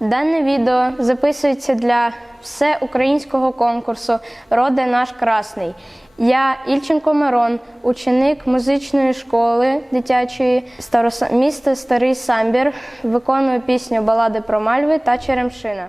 Дане відео записується для всеукраїнського конкурсу Роде наш красний. Я Ільченко Мирон, ученик музичної школи дитячої міста Старий Самбір, виконую пісню Балади про Мальви та Черемшина.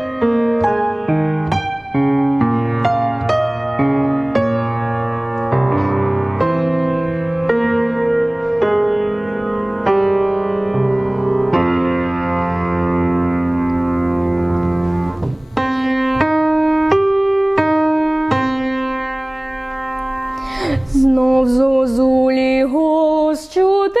Знов зозулі голос чути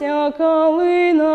бралася калина.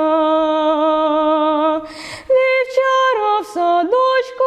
Вівчара в садочку,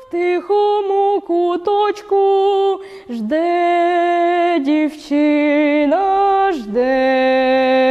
в тихому куточку, жде дівчина, жде.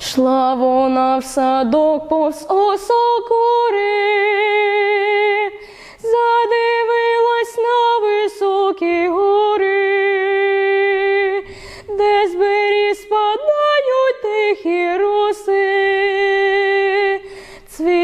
Шла вона в садок повз осокори,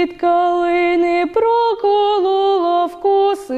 цвіт калини проколола в коси.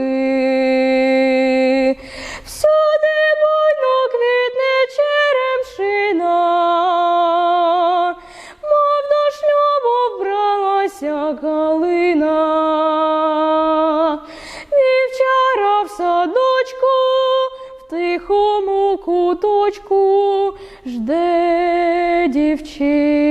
Всюди буйно квітне черемшина, мов до шлюбу бралася калина. Вівчара в садочку, в тихому куточку жде дівчина.